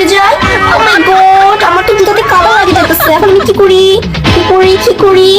পড়ে যাই ও মাই গড আমার তো জুতাতে কাদা লাগে যাইতেছে। এখন আমি কি করি? কি করি কি করি?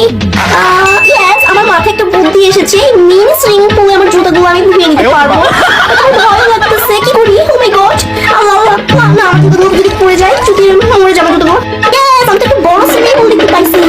ইয়েস আমার মাথায় একটা বুদ্ধি এসেছে। মিনি সুইমিং পুলে আমার জুতাগুলো আমি ধুয়ে নিতে পারব। ভয় লাগতেছে। কি করি? ও মাই গড আল্লাহ না, আমার জুতাগুলো যদি পড়ে যায় যদি মরে যাবে জুতাগুলো। ইয়েস আমি তো একটা বড় সুইমিং পুল দেখতে পাইছি।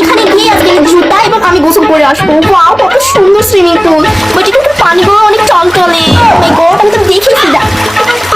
এখানে গিয়ে আজকে জুতা এবং আমি গোসল করে আসব। ওয়াও কত সুন্দর সুইমিং পুল বাট একটু পানিগুলো অনেক টলটলে ও মাই গড আমি তো দেখেছি দেখ।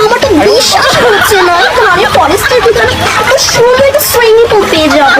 আমার তো বিশ্বাস হচ্ছে না এখন আমি ফরেস্টের ভিতরে আমি এত সুন্দর একটা সুইমিং পুল পেয়ে যাব।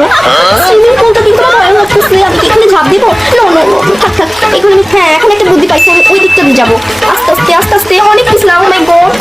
সুইমিং পুলটা কিন্তু ভয় লাগতেছে আমি কি এখানে ঝাঁপ দিব? নো নো থাক থাক। এখানে আমি হ্যাঁ এখন একটা বুদ্ধি পাইছি আমি ওই দিকটা দিয়ে যাব। আস্তে আস্তে আস্তে আস্তে অনেক পিছলাম ও মাই গড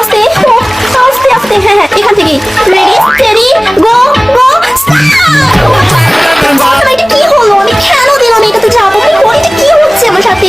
আস্তে আস্তে আস্তে হ্যাঁ হ্যাঁ এখান থেকেই। রেডি স্টেডি গো গো এটা কি হলো? আমি কেন দিলাম এটাতে যাব? আমি কি হচ্ছে আমার সাথে?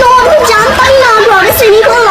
নো আমি জানতাম না গ্রামে সুইমিং পুলে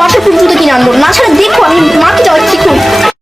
ওয়াটারপ্রুফ জুতো কিনে আনব। না ছাড়া দেখো আমি মাকে যাওয়ার